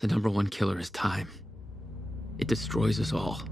The number one killer is time. It destroys us all.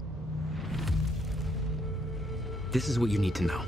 This is what you need to know.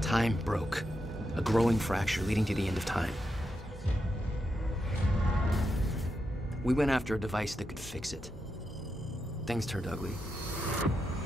Time broke. A growing fracture leading to the end of time. We went after a device that could fix it. Things turned ugly.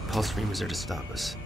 Paul Serene was there to stop us.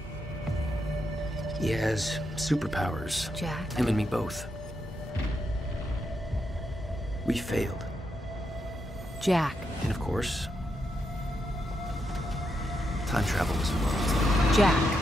He has superpowers. Jack? Him and me both. We failed. Jack. And of course, time travel was involved. Jack.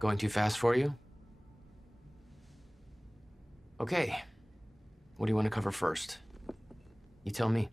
Going too fast for you? Okay. What do you want to cover first? You tell me.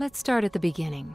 Let's start at the beginning.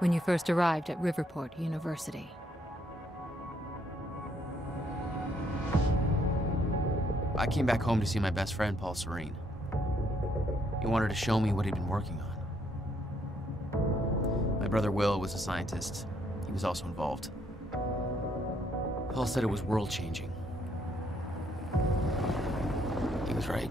When you first arrived at Riverport University. I came back home to see my best friend, Paul Serene. He wanted to show me what he'd been working on. My brother Will was a scientist. He was also involved. Paul said it was world-changing. He was right.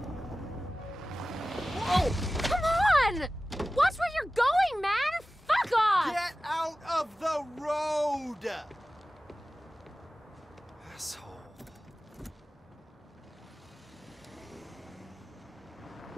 Whoa! Come on! Watch where you're going, man! Fuck off! Get out of the road!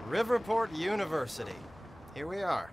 Riverport University. Here we are.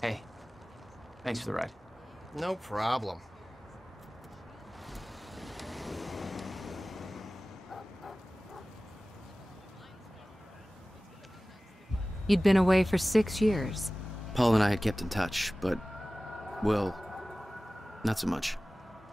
Hey, thanks for the ride. No problem. You'd been away for six years. Paul and I had kept in touch, but, well, not so much.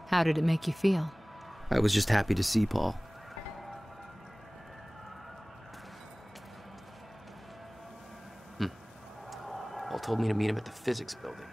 How did it make you feel? I was just happy to see Paul. Hmm. Paul told me to meet him at the physics building.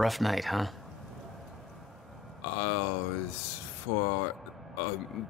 Rough night, huh? Oh, it's for um,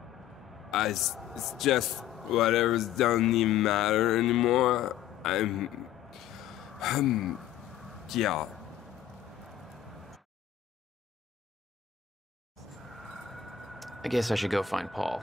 I it's just whatever's doesn't even matter anymore. I'm, um, yeah. I guess I should go find Paul.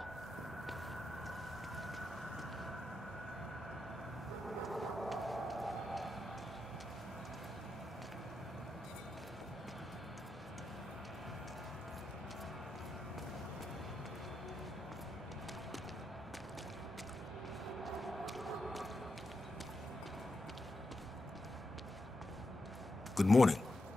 Morning.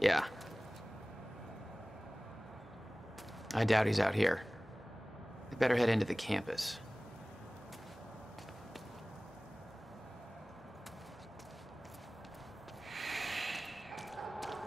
Yeah. I doubt he's out here. I better head into the campus.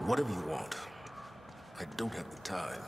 Whatever you want. I don't have the time.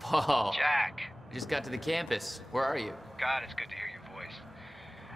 Paul. Jack. I just got to the campus. Where are you? God, it's good to hear your voice.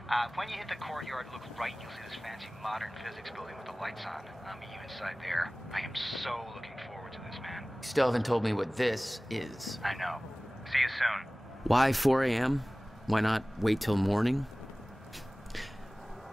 Uh, when you hit the courtyard, look right, you'll see this fancy modern physics building with the lights on. I'll meet you inside there. I am so looking forward to this, man. You still haven't told me what this is. I know. See you soon. Why 4 a.m.? Why not wait till morning?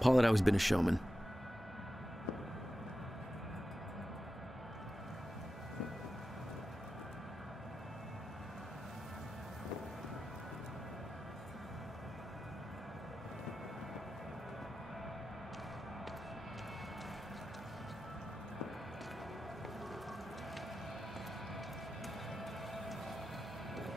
Paul had always been a showman.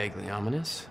Vaguely ominous.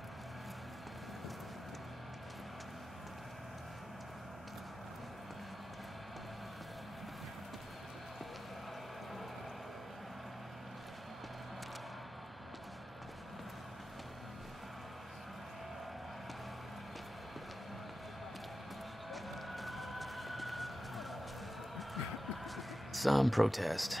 Some protest.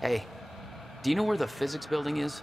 Hey, do you know where the physics building is?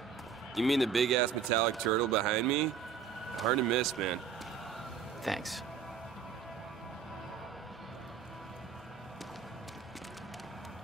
You mean the big ass metallic turtle behind me? Hard to miss, man. Thanks.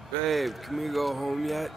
Babe, can we go home yet?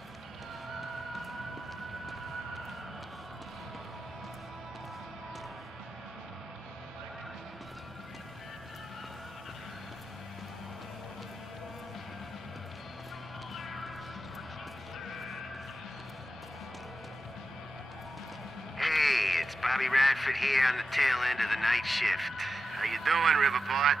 Bobby Radford here on the tail end of the night shift. How you doing, Riverport?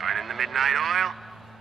Burning the midnight oil?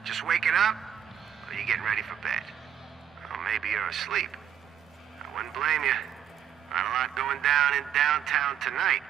Just waking up? Or you getting ready for bed? Or maybe you're asleep. I wouldn't blame you. Not a lot going down in downtown tonight.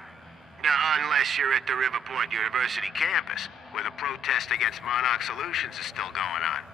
Now, unless you're at the Riverport University campus, where the protest against Monarch Solutions is still going on.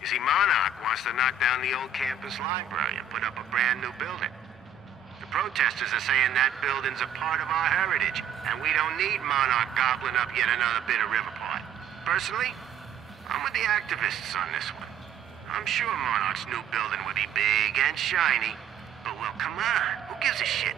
You see, Monarch wants to knock down the old campus library and put up a brand new building. Protesters are saying that building's a part of our heritage, and we don't need Monarch gobbling up yet another bit of Riverport. Personally, I'm with the activists on this one. I'm sure Monarch's new building would be big and shiny, but well, come on, who gives a shit?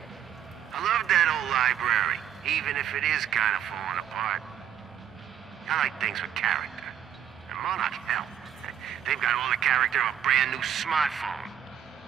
I love that old library, even if it is kind of falling apart. I like things with character. And Monarch, hell, they've got all the character of a brand new smartphone.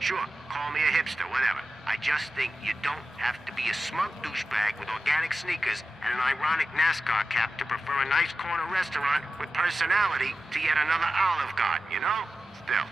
Sure, call me a hipster, whatever. I just think you don't have to be a smug douchebag with organic sneakers and an ironic NASCAR cap to prefer a nice corner restaurant with personality to yet another Olive Garden, you know? Still,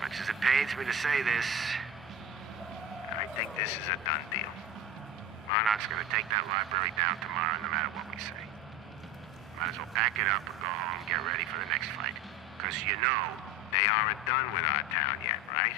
much as it pains me to say this, I think this is a done deal. Monarch's gonna take that library down tomorrow, no matter what we say. Might as well pack it up and go home, get ready for the next fight. Because you know, they aren't done with our town yet, right?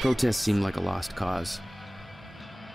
Protests seem like a lost cause.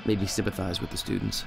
Made me sympathize with the students.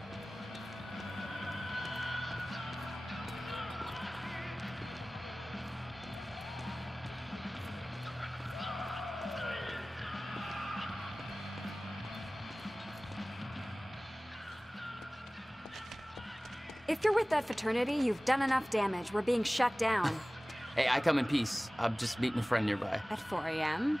If you're with that fraternity, you've done enough damage. We're being shut down. Hey, I come in peace. I'm just meeting a friend nearby. At 4 a.m.?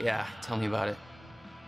Yeah, tell me about it.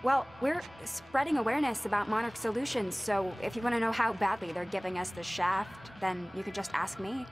Well, we're spreading awareness about Monarch Solutions, so if you want to know how badly they're giving us the shaft, then you could just ask me.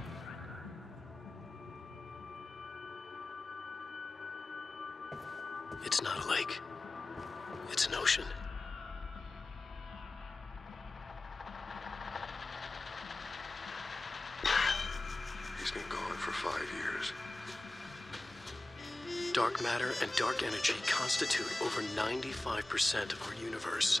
Dark energy constitute over 95% of our universe.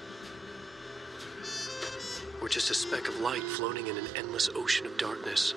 We're just a speck of light floating in an endless ocean of darkness.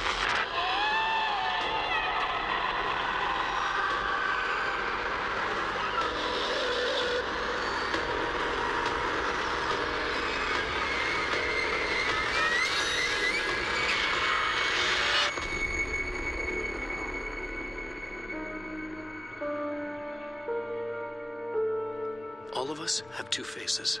Us have two faces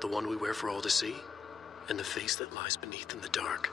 the one we wear for all to see, and the face that lies beneath in the dark.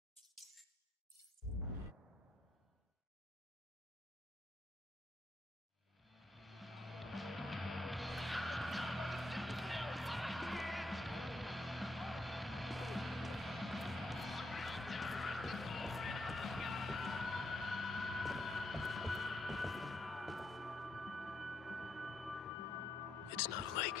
It's not a lake,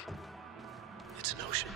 it's an ocean.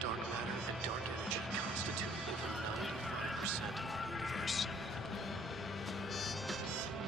Dark matter and dark energy constitute over 95% of the universe.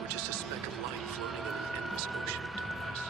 We're just a speck of light floating in an endless ocean of darkness.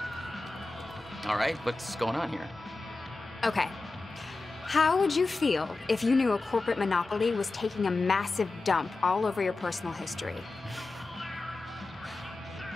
All right, what's going on here? Okay. How would you feel if you knew a corporate monopoly was taking a massive dump all over your personal history?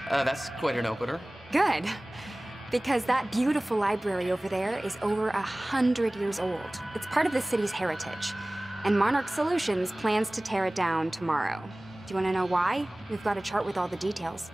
Uh, that's quite an opener. Good. Because that beautiful library over there is over a hundred years old. It's part of the city's heritage. And Monarch Solutions plans to tear it down tomorrow. Do you want to know why? We've got a chart with all the details.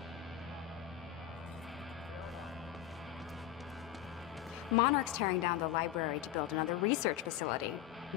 Monarch's tearing down the library to build another research facility.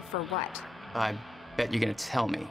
For what? I bet you're gonna tell me.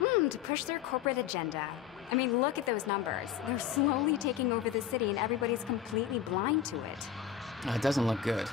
Hmm, to push their corporate agenda. I mean, look at those numbers. They're slowly taking over the city and everybody's completely blind to it. Uh, It doesn't look good.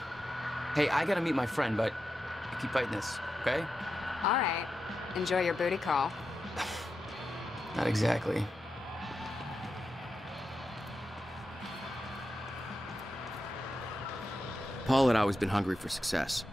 Hey, I gotta meet my friend, but you keep fighting this, okay? All right. Enjoy your booty call. Not exactly. Paul had always been hungry for success.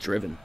Driven.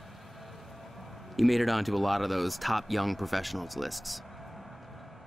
He made it onto a lot of those top young professionals lists.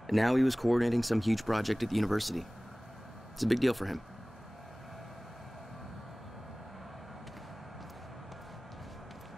And now he was coordinating some huge project at the university. It's a big deal for him.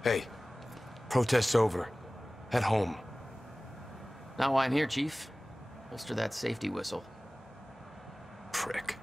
Hey, protest's over. Head home. Not why I'm here, Chief. Holster that safety whistle. Prick.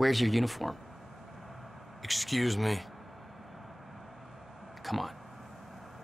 Where's your uniform? Excuse me. Come on.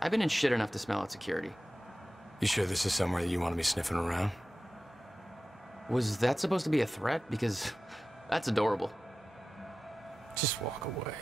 I've been in shit enough to smell out security. You sure this is somewhere that you want to be sniffing around? Was that supposed to be a threat? Because that's adorable. Just walk away.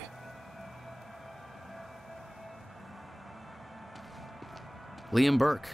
Liam Burke,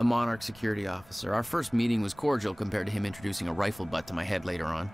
a Monarch security officer. Our first meeting was cordial compared to him introducing a rifle butt to my head later on.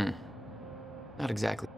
Hmm. Not exactly.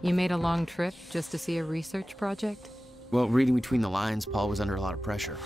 You made a long trip just to see a research project? Well, reading between the lines, Paul was under a lot of pressure.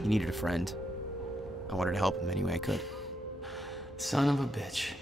he needed a friend. I wanted to help him any way I could. Son of a bitch.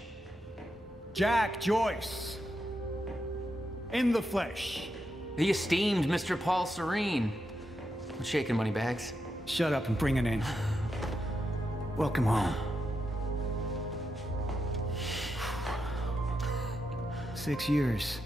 Jack Joyce. In the flesh. The esteemed Mr. Paul Serene. What's shaking, moneybags? Shut up and bring it in. Welcome home. Six years.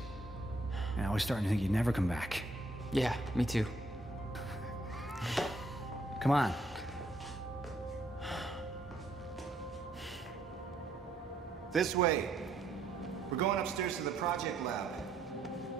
And I was starting to think you'd never come back. Yeah, me too. Come on. This way. We're going upstairs to the project lab.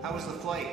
How was the flight?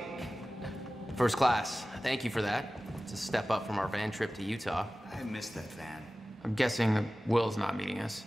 First class. Thank you for that. It's a step up from our van trip to Utah. I missed that van. I'm guessing that Will's not meeting us.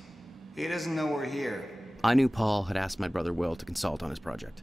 He doesn't know we're here. I knew Paul had asked my brother Will to consult on his project.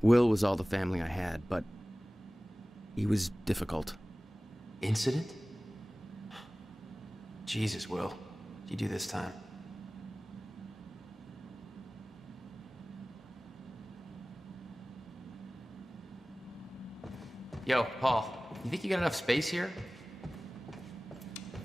Will was all the family I had, but he was difficult. Incident? Jesus, Will. What'd you do this time? Yo, Paul, you think you got enough space here?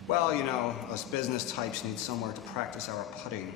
Well, you know, us business types need somewhere to practice our putting.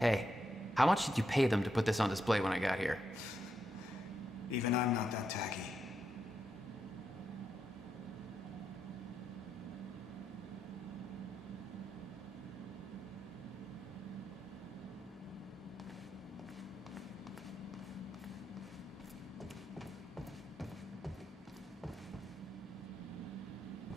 Hey, how much did you pay them to put this on display when I got here? Even I'm not that tacky.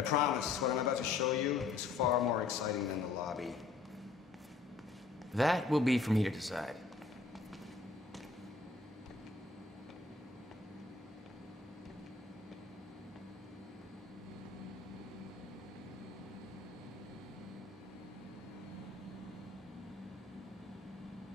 I promise, what I'm about to show you is far more exciting than the lobby. That will be for me to decide.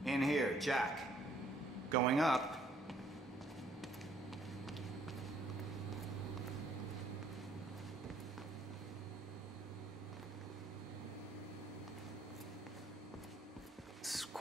In here, Jack. Going up.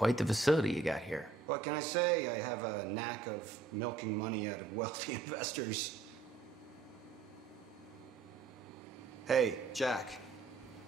Quite the facility you got here. What can I say? I have a knack of milking money out of wealthy investors. Hey, Jack.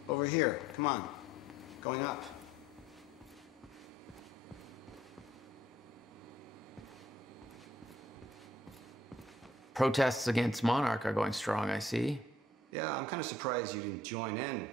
Over here. Come on. Going up. Protests against Monarch are going strong, I see. Yeah, I'm kind of surprised you didn't join in.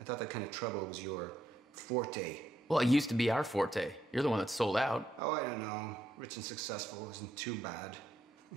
I thought that kind of trouble was your forte. Well, it used to be our forte. You're the one that sold out. Oh, I don't know. Rich and successful isn't too bad.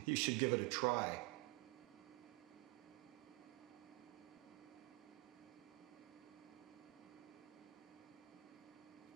You should give it a try.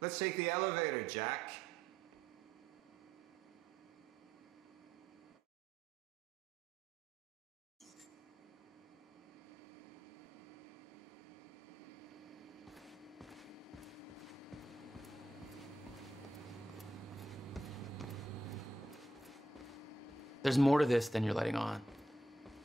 Let's take the elevator, Jack. There's more to this than you're letting on.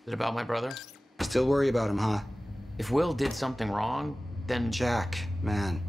Is it about my brother? Still worry about him, huh? If Will did something wrong, then. Jack, man.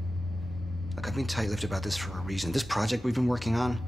Look, I've been tight lipped about this for a reason. This project we've been working on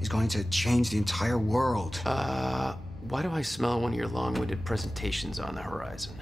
is going to change the entire world. Uh, why do I smell one of your long winded presentations on the horizon?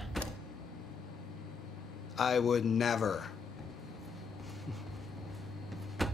I would never.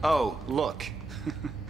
Oh, look.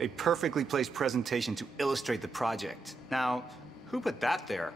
A perfectly placed presentation to illustrate the project. Now, who put that there?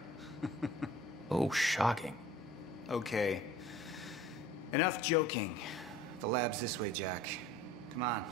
oh, shocking. Okay. Enough joking. The lab's this way, Jack. Come on.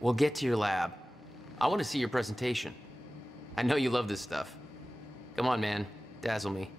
We'll get to your lab. I want to see your presentation. I know you love this stuff. Come on, man. Dazzle me.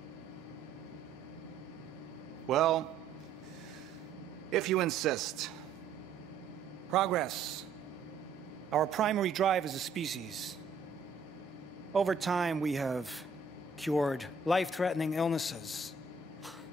Well, if you insist. Progress. Our primary drive as a species. Over time, we have cured life-threatening illnesses.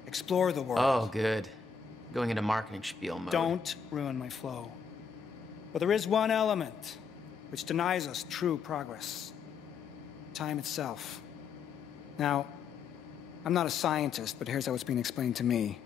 Explore the world. Oh, good. Going into marketing spiel mode. Don't ruin my flow. But there is one element which denies us true progress. Time itself. Now, I'm not a scientist, but here's how it's been explained to me.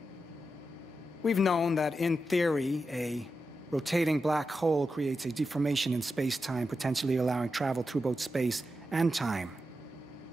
We've known that, in theory, a rotating black hole creates a deformation in space-time, potentially allowing travel through both space and time.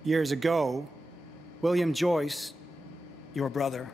Years ago, William Joyce, your brother,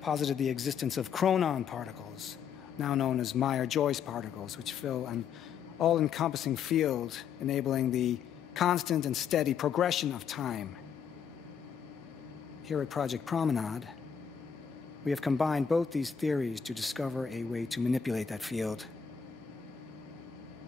posited the existence of chronon particles, now known as Meyer-Joyce particles, which fill an all-encompassing field, enabling the constant and steady progression of time. Here at Project Promenade, we have combined both these theories to discover a way to manipulate that field.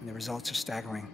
And the results are staggering.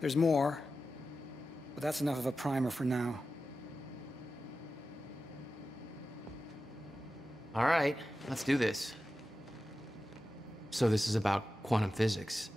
There's more, but that's enough of a primer for now. All right, let's do this. So this is about quantum physics.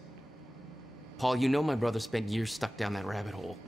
Paul, you know my brother spent years stuck down that rabbit hole.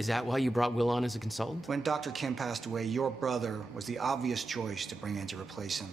Is that why you brought Will on as a consultant? When Dr. Kim passed away, your brother was the obvious choice to bring in to replace him.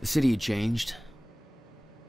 The city had changed.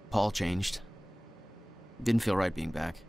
Paul changed. Didn't feel right being back.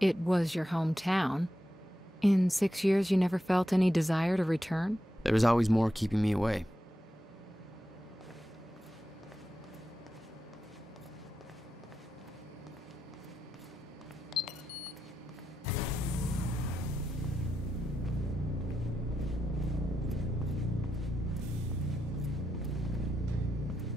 It was your hometown. In six years, you never felt any desire to return? There was always more keeping me away.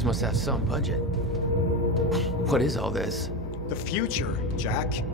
Guys must have some budget. What is all this? The future, Jack.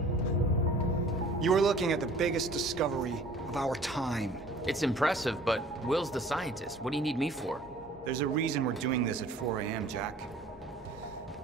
You are looking at the biggest discovery of our time. It's impressive, but Will's the scientist. What do you need me for? There's a reason we're doing this at 4 a.m., Jack.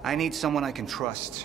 I need someone I can trust.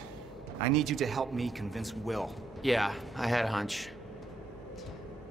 I need you to help me convince Will. Yeah, I had a hunch.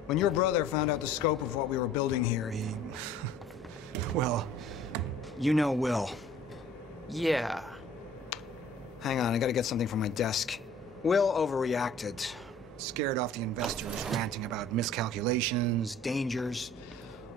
When your brother found out the scope of what we were building here, he... well, you know Will. Yeah. Hang on, I gotta get something from my desk. Will overreacted. Scared off the investors, ranting about miscalculations, dangers,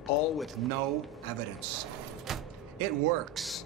all with no evidence. It works,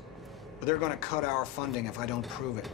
but they're gonna cut our funding if I don't prove it.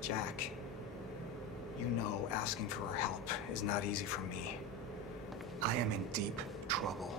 Jack, know asking for her help is not easy for me. I am in deep trouble.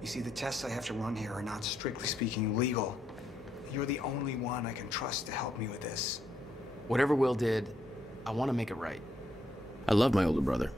You see, the tests I have to run here are not strictly speaking legal. You're the only one I can trust to help me with this. Whatever Will did, I want to make it right. I love my older brother,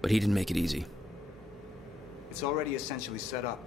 but he didn't make it easy. It's already essentially set up.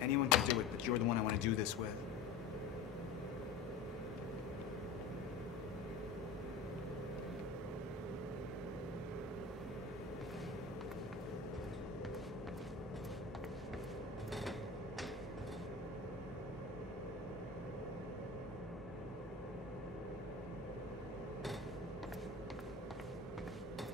Anyone can do it, but you're the one I want to do this with.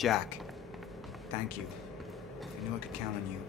Jack, thank you. I knew I could count on you.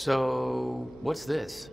So, what's this?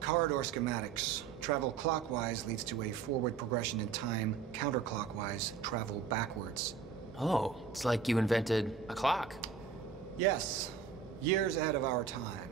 Corridor schematics. Travel clockwise leads to a forward progression in time. Counterclockwise, travel backwards. Oh, it's like you invented a clock. Yes, years ahead of our time.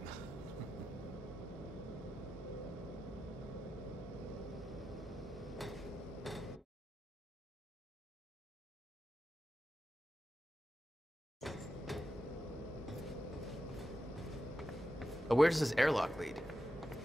But where does this airlock lead?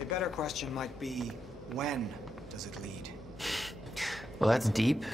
A better question might be, when does it lead? Well, that's deep.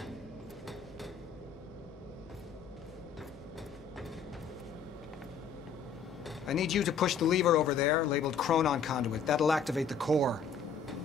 I need you to push the lever over there, labeled Chronon Conduit. That'll activate the core.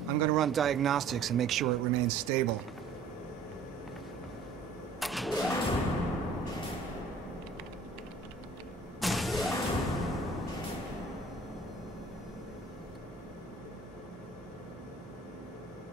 I'm gonna run diagnostics and make sure it remains stable.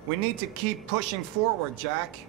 We need to keep pushing forward, Jack.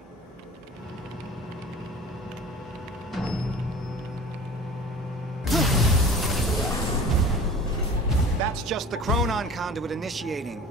That's just the Chronon conduit initiating.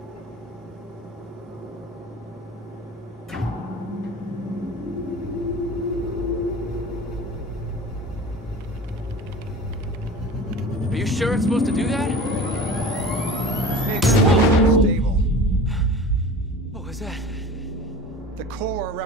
Are you sure it's supposed to do that?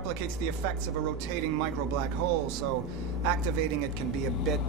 Replicates the effects of a rotating micro black hole, so activating it can be a bit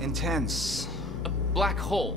intense. A black hole?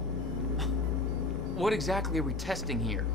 What exactly are we testing here?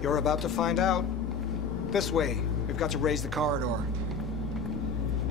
You're about to find out. This way. We've got to raise the corridor.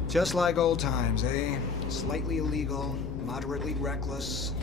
Just like old times, eh? Slightly illegal, moderately reckless.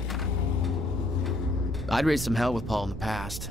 I'd raised some hell with Paul in the past.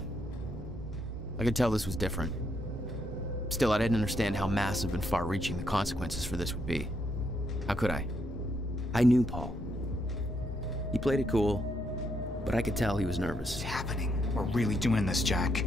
I could tell this was different. Still, I didn't understand how massive and far reaching the consequences for this would be. How could I? I knew Paul. He played it cool, but I could tell he was nervous. It's happening. We're really doing this, Jack.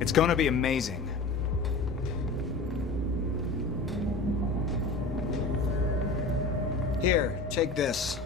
It's gonna be amazing. Here, take this.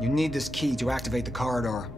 You need this key to activate the corridor.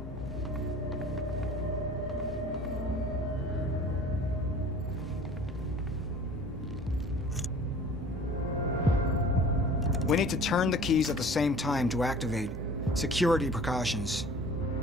We need to turn the keys at the same time to activate. Security precautions.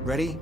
Ready?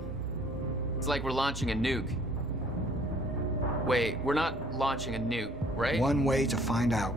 It's like we're launching a nuke. Wait, we're not launching a nuke, right? One way to find out.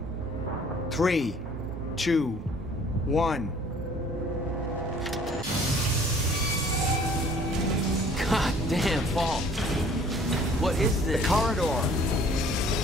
Three, two, one. God damn, Paul. What is this? The corridor.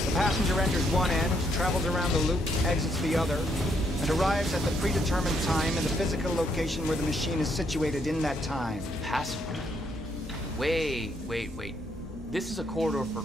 The passenger enters one end, travels around the loop, exits the other, and arrives at the predetermined time in the physical location where the machine is situated in that time. Passenger? Wait, wait, wait. This is a corridor for...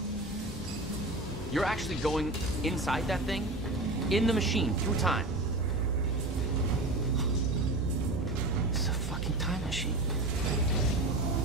You're actually going inside that thing? In the machine, through time? This is a fucking time machine.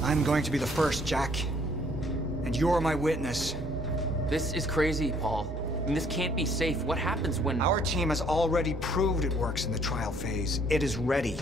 I'm going to be the first, Jack. And you're my witness. This is crazy, Paul. And this can't be safe. What happens when... Our team has already proved it works in the trial phase. It is ready.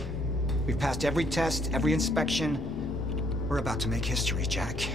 We've passed every test, every inspection. We're about to make history, Jack.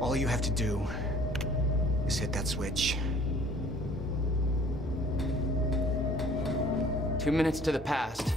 All you have to do is hit that switch. Two minutes to the past.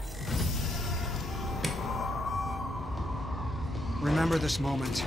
Remember this moment.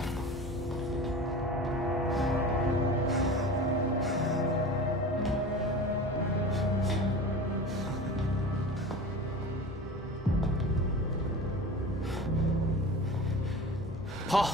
Paul,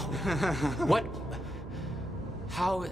what? How?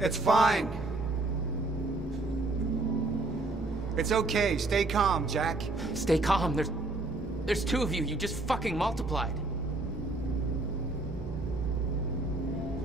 It's fine. It's okay. Stay calm, Jack. Stay calm. There's... There's two of you. You just fucking multiplied.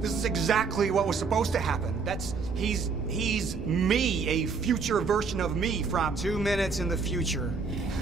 This is exactly what was supposed to happen. That's... he's... he's me, a future version of me from two minutes in the future.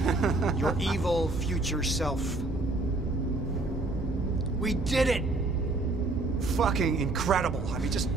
Your evil future self. We did it! Fucking incredible. I mean, just...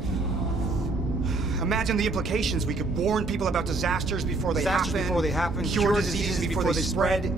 Imagine the implications. We could warn people about disasters before they Disasters happen. before they happen, Cure, cure diseases, diseases before, before they they spread.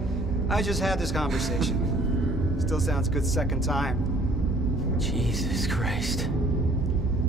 I just had this conversation. Still sounds good second time. Jesus Christ.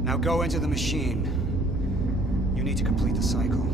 Now go into the machine. You need to complete the cycle.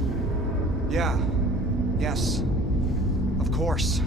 Yeah. Yes. Course.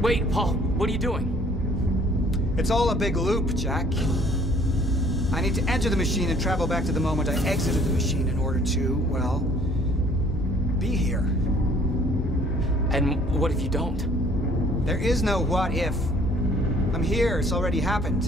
Wait, Paul, what are you doing? It's all a big loop, Jack. I need to enter the machine and travel back to the moment I exited the machine in order to, well, be here. And what if you don't? There is no what if. I'm here, it's already happened.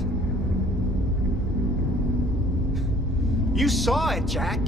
You saw it, Jack.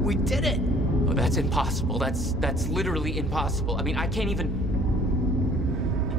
We did it. Oh, that's impossible. That's that's literally impossible. I mean, I can't even.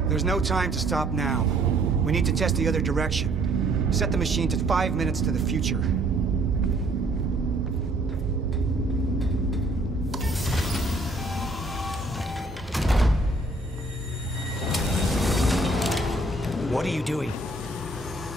There's no time to stop now. We need to test the other direction. Set the machine to five minutes to the future. What are you doing?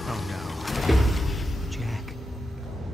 Oh no. Jack.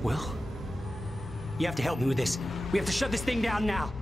Will? You have to help me with this. We have to shut this thing down now.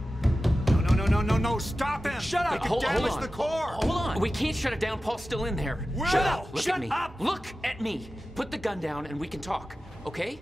No, no, no, no, no, no, stop him! Shut up! Wait, hold, hold damage on. the core! Hold on. We can't shut it down. Paul's still in there. Will! Shut up. Look Shut at me. up! Look at me. Put the gun down and we can talk. Okay?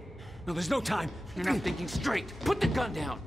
No, there's no time. You're not thinking straight. Put the gun down.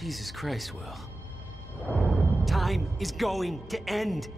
Jesus Christ, Will. Time is going to end.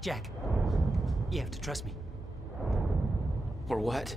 Jack, you have to trust me. Or what?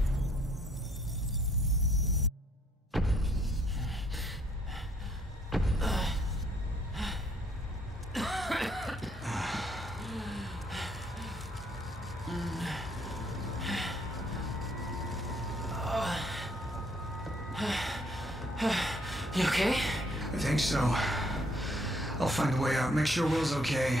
Make sure Will's okay.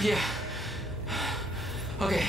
Yeah. Okay.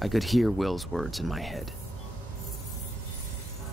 I could hear Will's words in my head.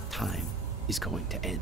Time is going to end.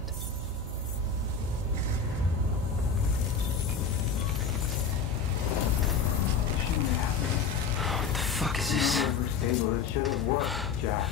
What the fuck is this? It should have worked, Jack.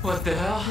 What the hell?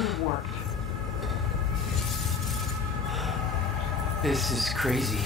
This is crazy.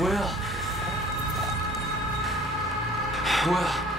Well... Will.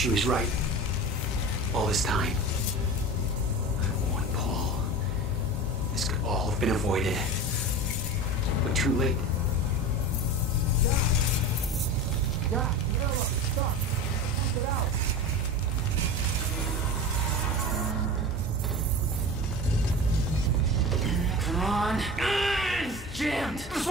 I knew she was right.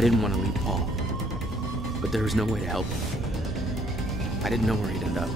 I didn't want to leave Paul, but there was no way to help him. I didn't know where he'd end up.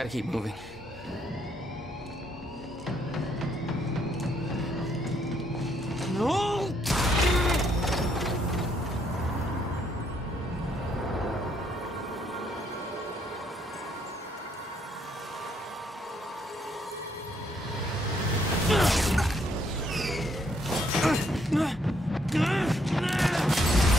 Gotta keep moving.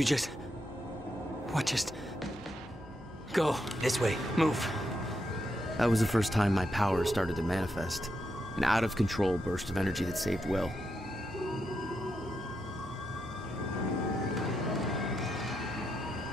You just. What just. Go. This way. Move. That was the first time my power started to manifest. An out of control burst of energy that saved Will.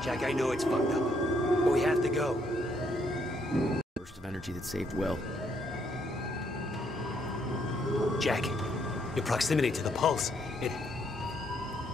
Jack, I know it's fucked up. But we have to go. Burst of energy that saved Will. Jack, your proximity to the pulse, it.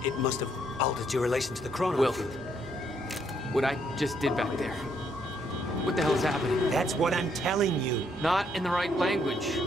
It must have altered your relation to the chrono. Will. What I just did back there. What the hell's happening? That's what I'm telling you. Not in the right language.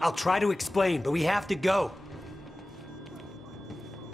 I'll try to explain, but we have to go.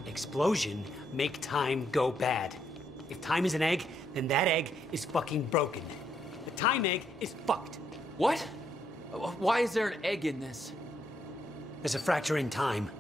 Explosion make time go bad. If time is an egg, then that egg is fucking broken. The time egg is fucked. What? Why is there an egg in this? There's a fracture in time.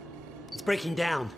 It's breaking down,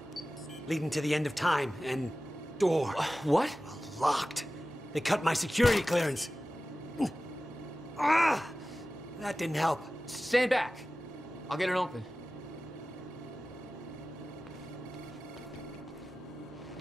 leading to the end of time, and door. What? Locked. They cut my security clearance. Ah! That didn't help. Stand back. I'll get it open.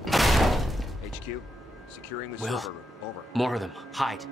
HQ, securing the Will. server room. Over. More of them. Hide.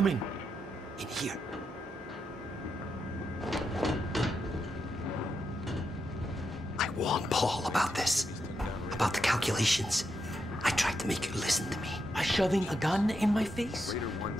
Coming. In here. I warned Paul about this. About the calculations. I tried to make you listen to me. By shoving a gun in my face?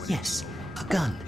Yes. A gun.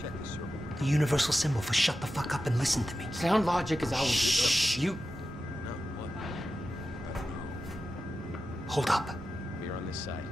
The universal symbol for shut the fuck up and listen to me. Sound logic is always Shh. you. Hold up. We're on this side.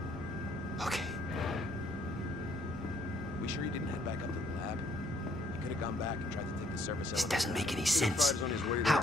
Gone back and tried to take the service This doesn't make any sense. Fighter's on his way How?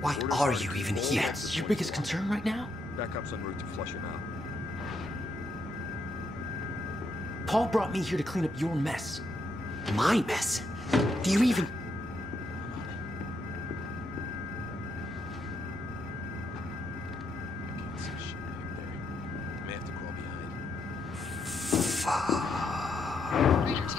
Why are you even here? at this Your biggest concern right now? Backup's en route to flush him out. Paul brought me here to clean up your mess. My mess? Do you even...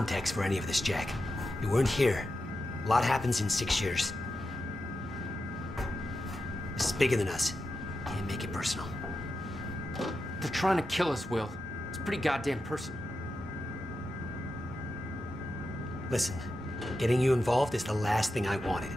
context for any of this, Jack. You weren't here. A lot happens in six years. This is bigger than us. Can't make it personal. They're trying to kill us, Will. It's pretty goddamn personal. Listen, getting you involved is the last thing I wanted.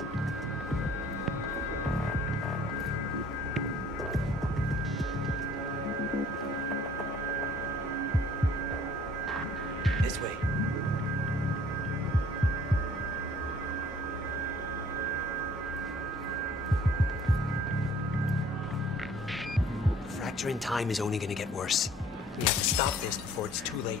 Time is only gonna get worse. We have to stop this before it's too late.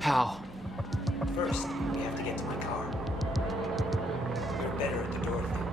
How? First, we have to get to my car. You're better at the door thing.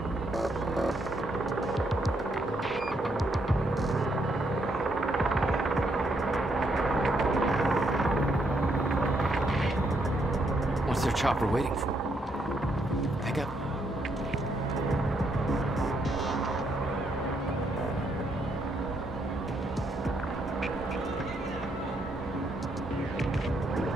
What's their chopper waiting for?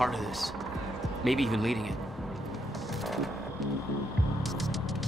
Part of this. Maybe even leading it.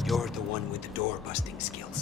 You're the one with the door busting skills.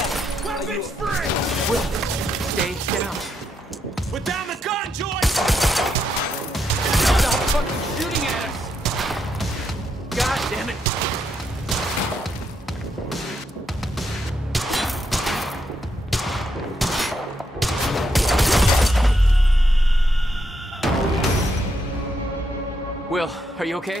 Okay?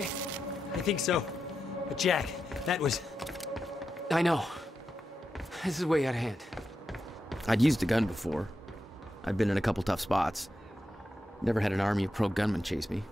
I think so. But Jack, that was... I know. This is way out of hand. I'd used a gun before. I'd been in a couple tough spots. Never had an army of pro gunmen chase me.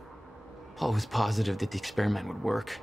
Paul was positive that the experiment would work.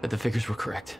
That the figures were correct.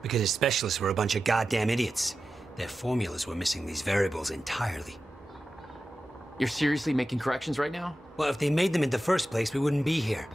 Because his specialists were a bunch of goddamn idiots. Their formulas were missing these variables entirely. You're seriously making corrections right now? Well, if they made them in the first place, we wouldn't be here.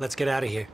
Let's get out of here.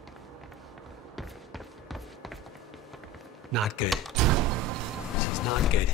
Not good. This is not good.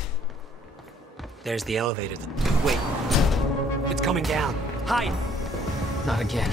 There's the elevator. Wait. It's coming down. Hide! Not again.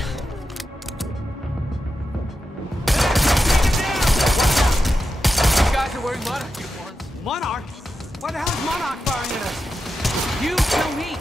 These guys are wearing Monarch uniforms. Monarch? Why the hell is Monarch firing at us? You tell me.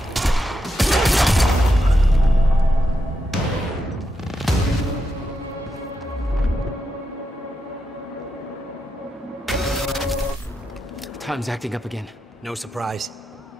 Time's acting up again. No surprise.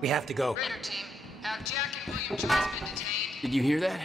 We have to go. Raider team, have Jack and William Joyce been detained? Did you hear that?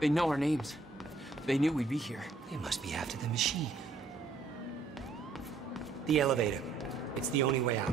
They know our names. They knew we'd be here. They must be after the machine. The elevator. It's the only way out.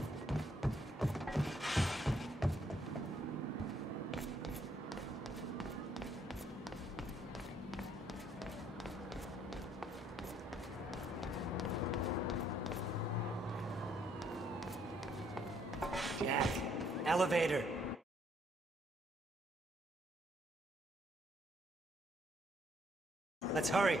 Let's hurry.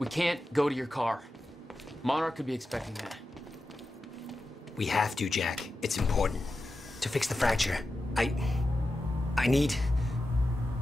We can't go to your car. Monarch could be expecting that. We have to, Jack. It's important. To fix the fracture, I... I need...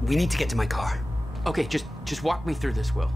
We need to get to my car. Okay, just just walk me through this, Will.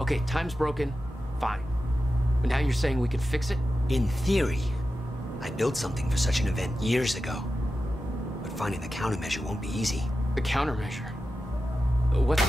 Okay, time's broken. Fine. But now you're saying we can fix it? In theory, I built something for such an event years ago. Finding the countermeasure won't be easy. The countermeasure? What?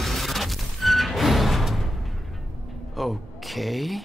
Okay.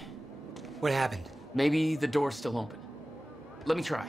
What happened? Maybe the door's still open. Let me try.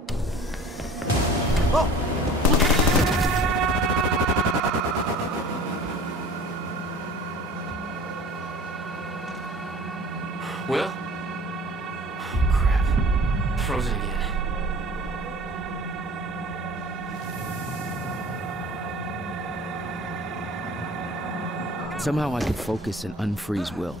Somehow I could focus and unfreeze Will.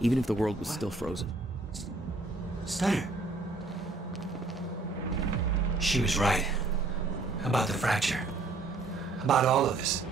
Even if the world was still frozen. Stunner. She was right. About the fracture. About all of this.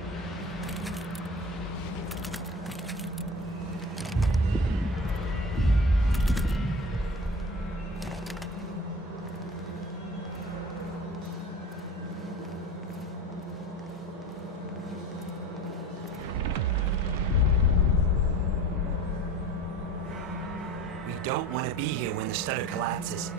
The collapses.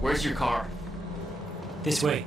Where's your car? This way.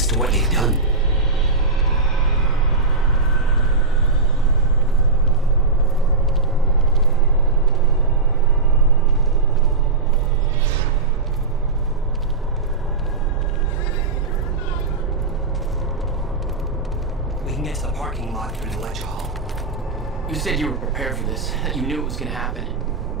Witness to what they've done. We can get to the parking lot through the ledge hall. You said you were prepared for this, that you knew it was gonna happen.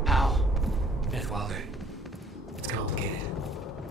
How? Beth Wilder. It's complicated.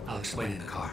I'll explain in the car.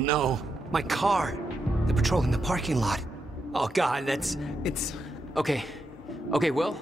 No. My car! They're patrolling the parking lot. Oh god, that's. it's. Okay. Okay, Will.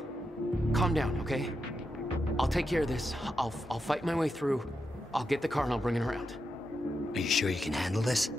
Calm down, okay? I'll take care of this. I'll I'll fight my way through. I'll get the car and I'll bring it around. Are you sure you can handle this?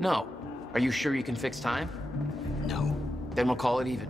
No. Are you sure you can fix time? No. Then we'll call it even.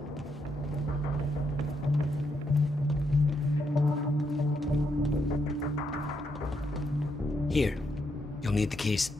Here. You'll need the keys.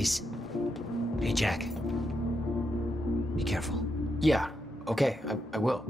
You'll need these. Hey, Jack. Be careful. Yeah. Okay, I, I will.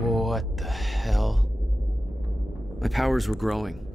What the hell? My powers were growing,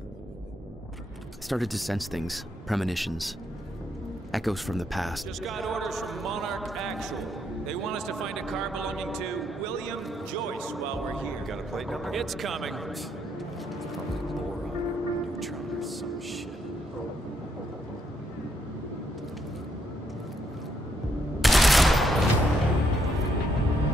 I Started to sense things, premonitions, echoes from the past. Just got orders from Monarch Actual. They want us to find a car belonging to William Joyce while we're here. Got a plate number? It's coming.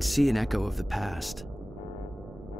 Could see an echo of the past.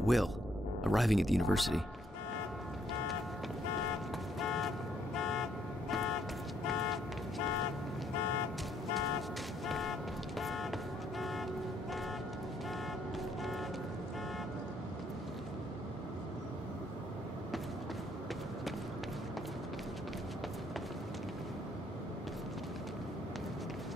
Will, arriving at the university.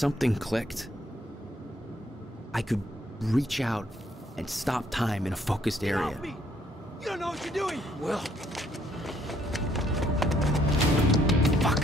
Something clicked. I could reach out and stop time in a focused area. You don't know what you're doing! Will. Fuck.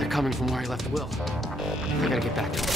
They're coming from where I left Will. I gotta get back to him.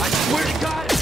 I swear to God,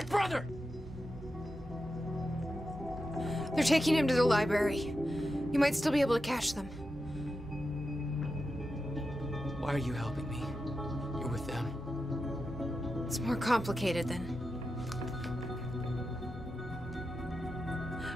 my brother? They're taking him to the library. You might still be able to catch them. Why are you helping me? You're with them. It's more complicated than.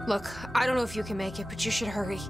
Look, I don't know if you can make it, but you should hurry.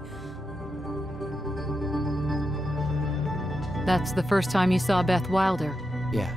That's the first time you saw Beth Wilder. Yeah,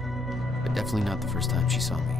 but definitely not the first time she saw me.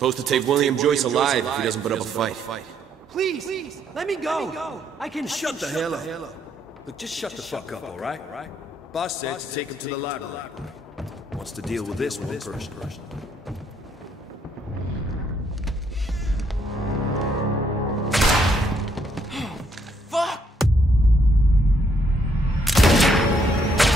Supposed to take William Joyce alive if he doesn't put up a fight. Please, please, let me go. I can Shut the hell up. Look, just shut the fuck up, all right? Boss said to take him to the library. Wants to deal with this one first.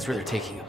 That's where they're taking him.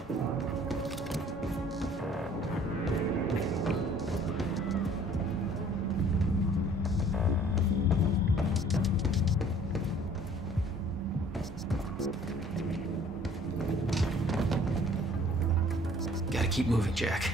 Gotta keep moving, Jack.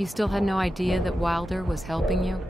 You still had no idea that Wilder was helping you?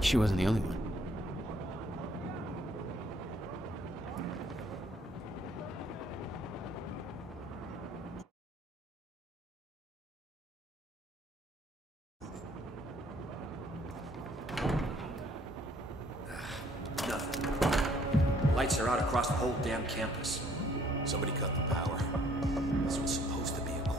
She wasn't the only one.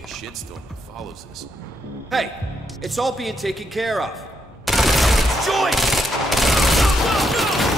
Let's see the media shitstorm that follows this. Hey, it's all being taken care of. Joyce!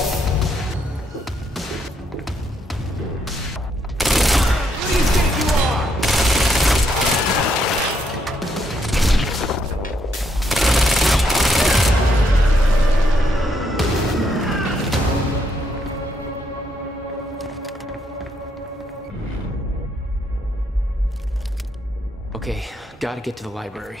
Gotta get to the library.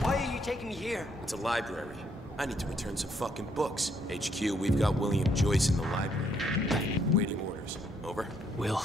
Why are you taking me here? It's a library. I need to return some fucking books. HQ, we've got William Joyce in the library. Waiting orders. Over? Will.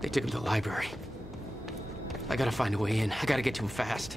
They took him to the library. I gotta find a way in. I gotta get to him fast.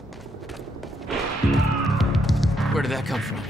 Where did that come from?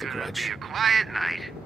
The only one with a grudge. A quiet night.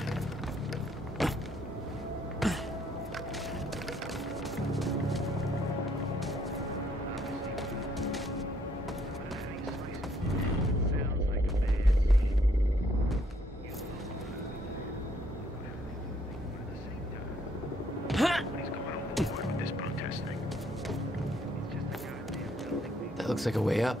Looks like a way up.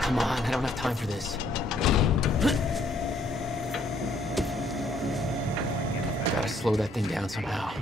Come on, I don't have time for this. I gotta slow that thing down somehow.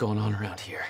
Going on around here?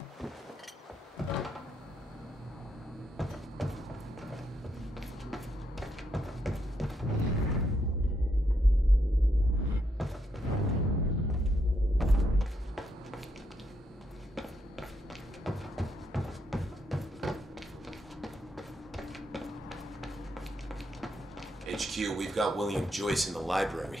HQ, we've got William Joyce in the library.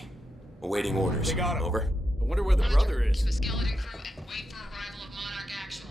Awaiting orders. They got him. Over? Wonder where the brother is. The skeleton crew and wait for arrival of Monarch Actual.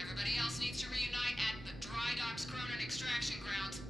Everybody else needs to reunite at the Dry Docks Chronon extraction grounds.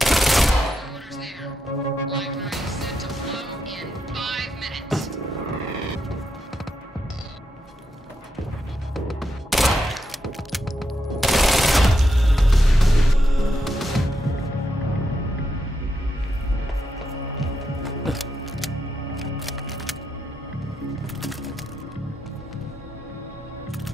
Orders there. Library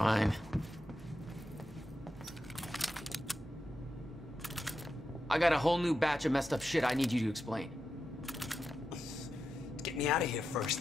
fine. I got a whole new batch of messed up shit I need you to explain. Get me out of here first.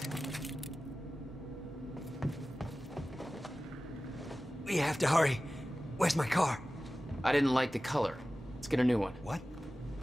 We have to hurry. Where's my car? I didn't like the color. Let's get a new one. What?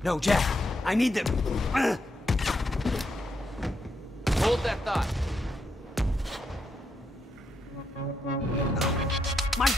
No, Jack. I need the... Uh. Hold that thought.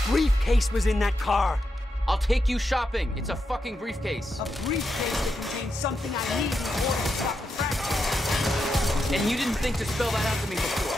Briefcase was in that car. I'll take you shopping. It's a fucking briefcase. A briefcase that contains something I need in order to stop the fracture. And you didn't think to spell that out to me before.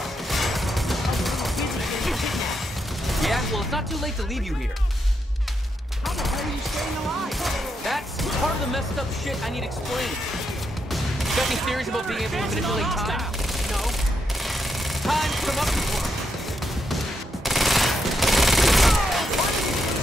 Yeah, well, it's not too late to leave you here. How the hell are you staying alive? That's part of the messed up shit I need explained. You got any theories about being able to manipulate time? No. Time's come up before.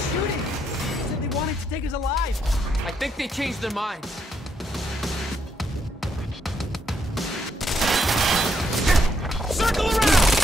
Shooting! They said they wanted to take us alive. I think they changed their minds. Circle around!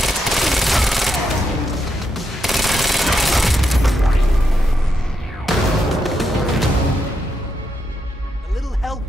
A little help.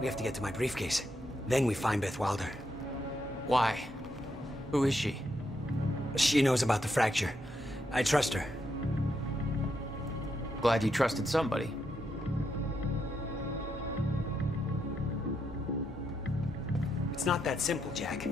We have to get to my briefcase. Then we find Beth Wilder. Why? Who is she? She knows about the fracture. I trust her. Glad you trusted somebody. It's not that simple, Jack.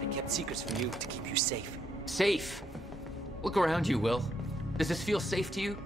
I kept secrets from you to keep you safe. Safe? Look around you, Will. Does this feel safe to you?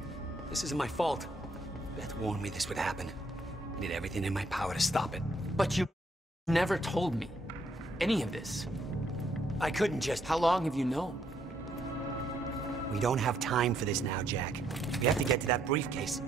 This isn't my fault. Beth warned me this would happen. I did everything in my power to stop it. But you never told me any of this. I couldn't just... How long have you known? We don't have time for this now, Jack. We have to get to that briefcase.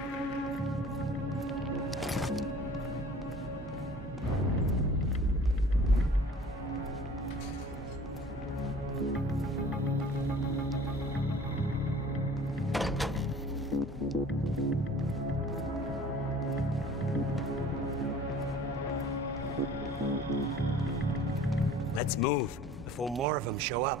Let's move before more of them show up.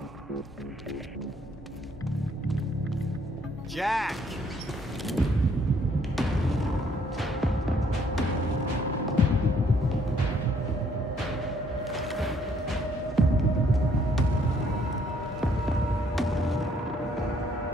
Jack!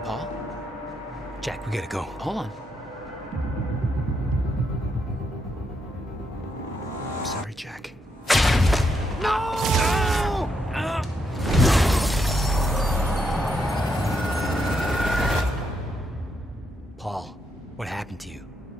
Paul? Jack, we gotta go. Hold on.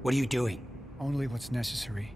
What are you doing? Only what's necessary.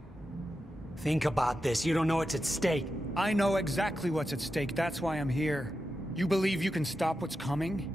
Think about this. You don't know what's at stake. I know exactly what's at stake. That's why I'm here. You believe you can stop what's coming?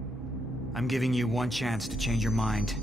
I'm giving you one chance to change your mind.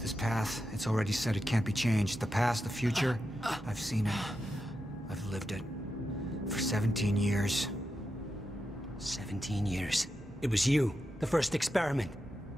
This path, it's already said it can't be changed. The past, the future, I've seen it. I've lived it. For 17 years. 17 years. It was you, the first experiment.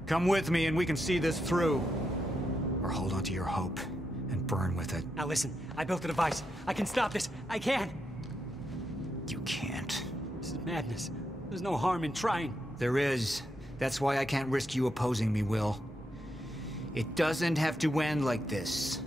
Come with me and we can see this through. Or hold on to your hope and burn with it. Now listen, I built a device. I can stop this. I can. You can't. This is madness. There's no harm in trying. There is. That's why I can't risk you opposing me, Will. It doesn't have to end like this.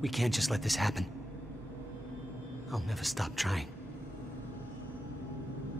We can't just let this happen. I'll never stop trying.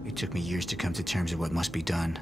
It took me years to come to terms with what must be done.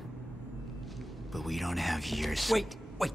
But we don't have years. Wait, wait,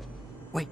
wait.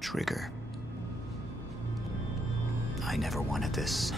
Trigger. I never wanted this.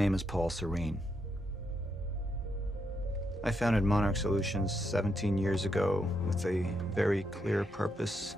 Name is Paul Serene. I founded Monarch Solutions 17 years ago with a very clear purpose.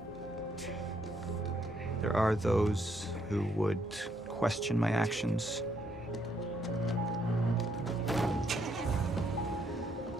There are those who would question my actions.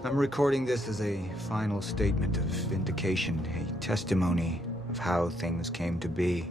I'm recording this as a final statement of vindication, a testimony of how things came to be.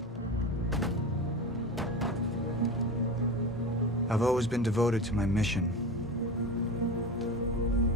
I've always been devoted to my mission.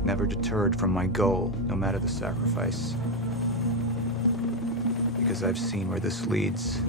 Never deterred from my goal, no matter the sacrifice. Because I've seen where this leads.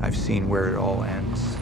I've seen where it all ends.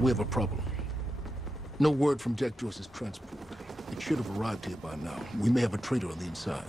We have a problem. No word from Jack Joyce's transport. It should have arrived here by now. We may have a traitor on the inside.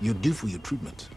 You're due for your treatment.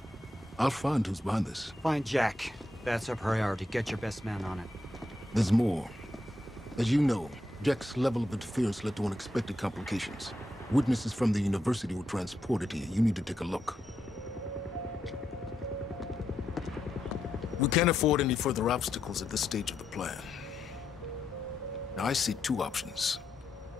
I'll find who's behind this. Find Jack. That's our priority. Get your best man on it. There's more. As you know, Jack's level of interference led to unexpected complications. Witnesses from the university were transported here. You need to take a look. We can't afford any further obstacles at this stage of the plan. Now, I see two options.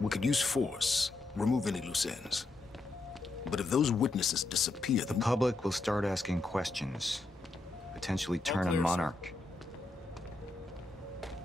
We could use force, remove any loose ends. But if those witnesses disappear, The public will start asking questions. Potentially turn on. Monarch.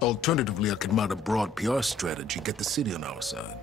Alternatively, I could mount a broad PR strategy, get the city on our side.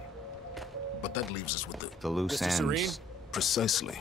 But that leaves us with the... The loose Mr. Serene? ends. Precisely.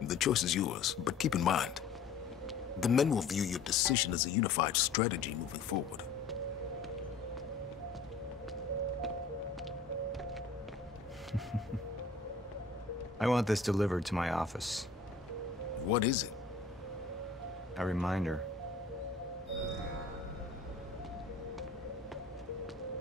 The choice is yours, but keep in mind, the men will view your decision as a unified strategy moving forward. I want this delivered to my office. What is it? A reminder.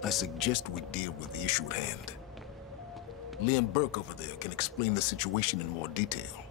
I suggest we deal with the issue at hand. Liam Burke over there can explain the situation in more detail.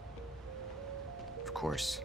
Of course.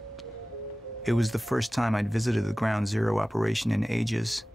It was the first time I'd visited the Ground Zero operation in ages.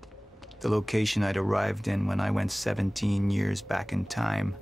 The location I'd arrived in when I went 17 years back in time.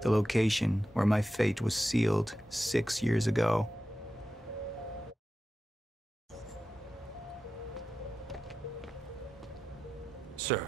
The location where my fate was sealed six years ago. Sir,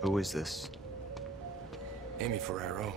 Who is this? Amy Ferraro.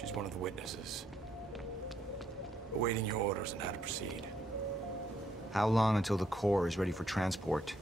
She's one of the witnesses. Awaiting your orders on how to proceed. How long until the core is ready for transport?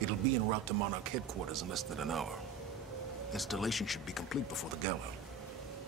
It'll be en route to Monarch headquarters in less than an hour. Installation should be complete before the gala.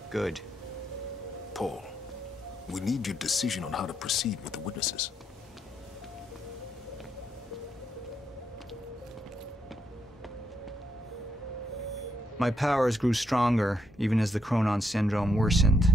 Good. Paul, we need your decision on how to proceed with the witnesses. My powers grew stronger even as the Chronon syndrome worsened.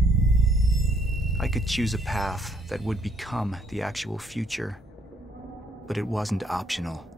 I could choose a path that would become the actual future, but it wasn't optional.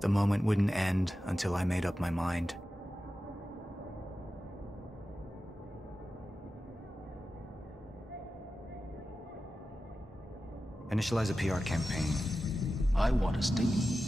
The moment wouldn't end until I made up my mind. Initialize a PR campaign. I want a statement.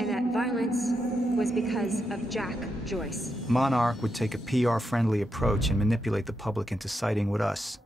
And that violence was because of Jack Joyce. Monarch would take a PR friendly approach and manipulate the public into siding with us.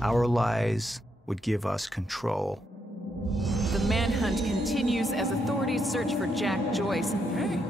Our lies would give us control. The manhunt continues as authorities search for Jack Joyce. Hey,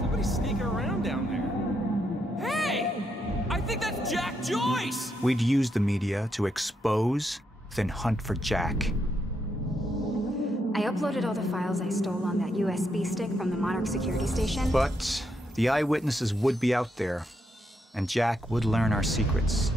somebody's sneaking around down there. Hey! I think that's Jack Joyce! We'd use the media to expose, then hunt for Jack. I uploaded all the files I stole on that USB stick from the Monarch security station. But the eyewitnesses would be out there, and Jack would learn our secrets.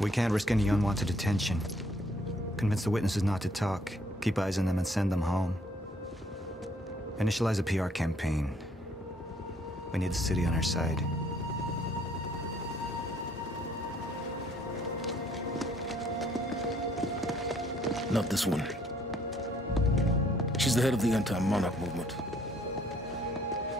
We can't risk any unwanted attention. Convince the witnesses not to talk. Keep eyes on them and send them home. Initialize a PR campaign. We need the city on our side. Not this one. She's the head of the anti-monarch movement.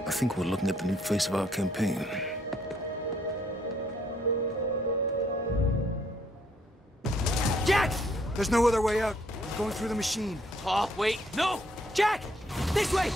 I think we're looking at the new face of our campaign. There's no other way out. I'm going through the machine. Oh, wait. No! Jack! This way!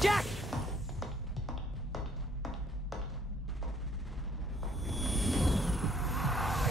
Jack!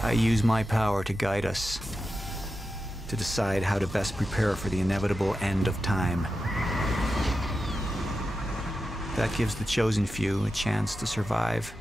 I use my power to guide us, to decide how to best prepare for the inevitable end of time. That gives the chosen few a chance to survive.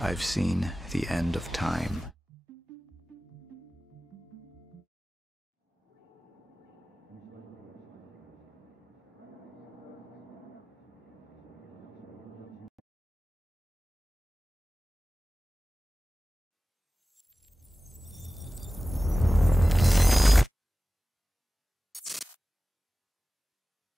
I've seen the end of time.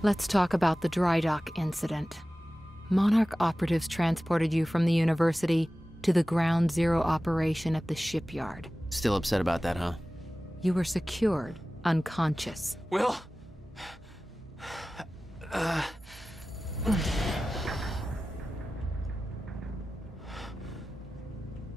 Let's talk about the dry dock incident. Monarch operatives transported you from the university to the ground zero operation at the shipyard. Still upset about that, huh? You were secured, unconscious. Will? Uh...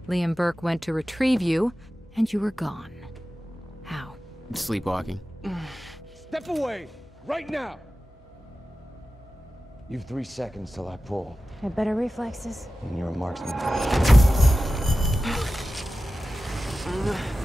Liam Burke went to retrieve you, and you were gone. How? Sleepwalking. Step away! Right now! You've three seconds till I pull, I have better reflexes. and you're a marksman. Uh,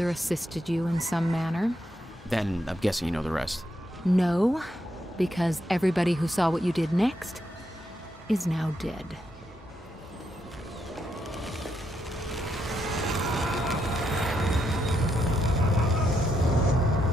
Assisted you in some manner. Then I'm guessing you know the rest. No, because everybody who saw what you did next is now dead.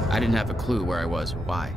I didn't have a clue where I was or why.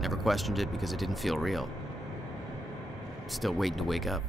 Never questioned it because it didn't feel real. Still waiting to wake up.